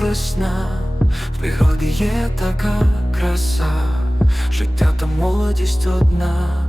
весна, в природі є така краса, життя та молодість одна,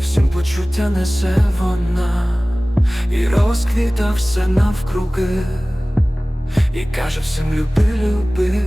всім почуття несе вона, і розквіта все навкруги, і каже всім люби, люби,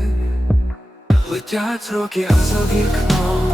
летять роки, а за вікном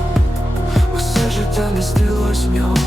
усе життя містилось в ньому.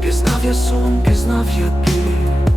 Пізнав я сум, пізнав я біль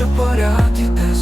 що поряд іде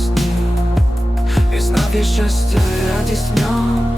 Пізнав я щастя, радість в ньому.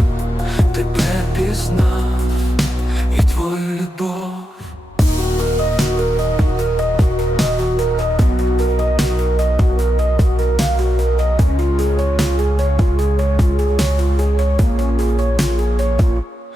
Тебе пізнав. І твою любов.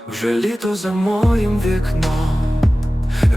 Вже літо за моїм вікном.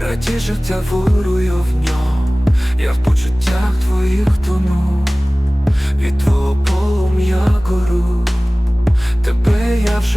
Раді життя вирую в ньому, я в почуттях твоїх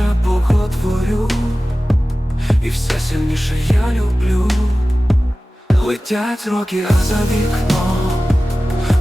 вже боготворю, і все сильніше я люблю. Летять роки, а за вікном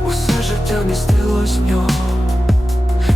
усе життя містилось в ньому.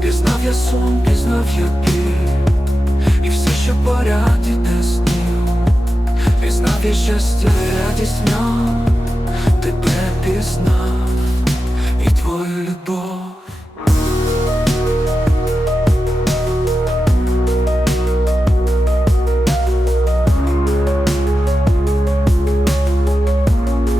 Пізнав я сум, пізнав я біль, і все, що поряд іде з ним. Пізнав я щастя, і радість ньому,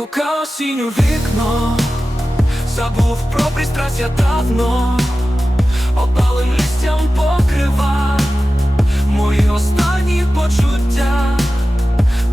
стука осінь вікно, забув про пристрастя давно, опалим листям покрива мої останні почуття,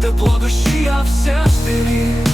тепло душі я все зберіг,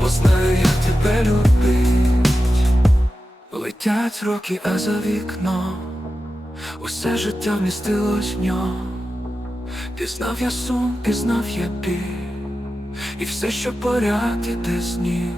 бо знаю, як тебе любить. Летять роки, а за вікном усе життя вмістилось в ньому. Пізнав я сум, пізнав я біль, і все, що поряд іде з ним.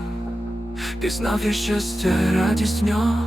Пізнав я щастя, і радість в ньому,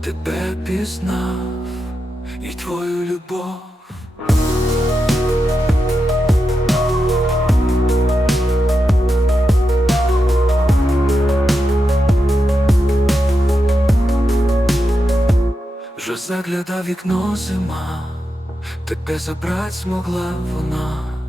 тебе пізнав і твою любов. Вже загляда вікно зима, тебе забрать змогла вона,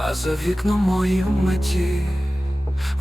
а за вікном моїм меті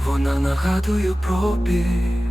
вона нагадує про біль.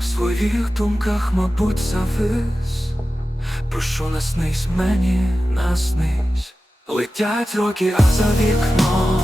В своїх думках, мабуть, завис Прошу наснись мені, наснись Летять роки, а за вікном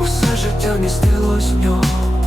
Усе життя містилось в ньому.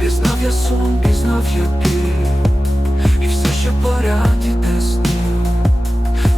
Пізнав я сум, пізнав я біль. І все, що поряд іде з ним.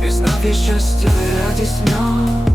Пізнав я щастя, і радість в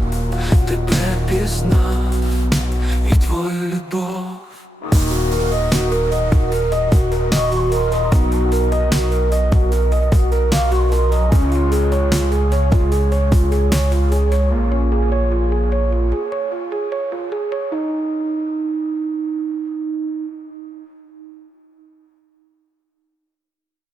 пісна.